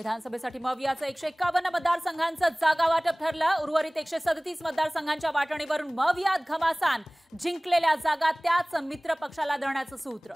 विधानसभेसाठी मवियाचं एकशे एक्कावन्न मतदारसंघांचं जागा वाटप ठरलं. उर्वरित एकशे सदतीस मतदारसंघांच्या वाटणीवरून मवियात घमासान जिंकलेल्या जागा त्याच मित्र पक्षाला देण्याचं सूत्र.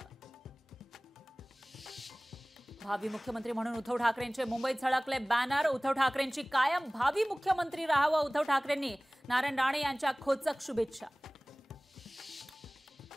भावी मुख्यमंत्री म्हणून उद्धव ठाकरेंचे मुंबईत झळकले बॅनर. उद्धव ठाकरेंची कायम भावी मुख्यमंत्री राहावं उद्धव ठाकरेंनी नारायण राणे यांच्या खोचक शुभेच्छा.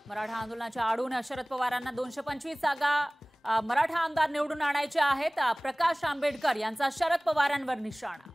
मराठा आंदोलनाच्या आडून शरद पवारांना दोनशे पंचवीस जागा मराठा आमदार निवडून आणायचे आहेत. प्रकाश आंबेडकर यांचा शरद पवारांवर निशाणा.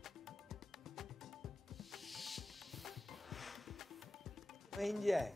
बहीण जी आहे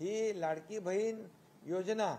ही लाडकी बहीण योजना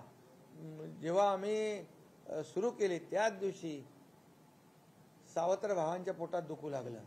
जेव्हा आम्ही सुरू केली त्याच दिवशी सावत्र भावांच्या पोटात दुखू लागलं.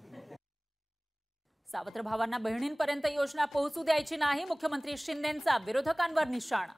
सावत्र भावांना बहिणींपर्यंत योजना पोहोचू द्यायची नाही मुख्यमंत्री शिंदेंचा विरोधकांवर निशाणा.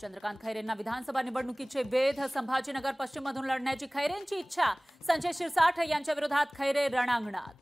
चंद्रकांत खैरेंना विधानसभा निवडणुकीचे वेध संभाजीनगर पश्चिममधून लढण्याची खैरेंची इच्छा संजय शिरसाठ यांच्या विरोधात खैरे रणांगणात.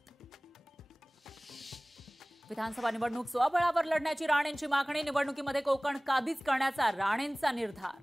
विधानसभा निवडणूक स्वबळावर लढण्याची राणेंची मागणी निवडणुकीमध्ये कोकण काबीज करण्याचा राणेंचा निर्धार.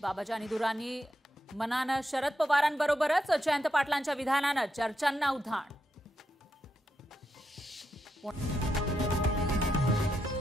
बाबाजानी दुरानी मनानं शरद पवारांबरोबरच जयंत पाटलांच्या विधानानं चर्चांना उधाण.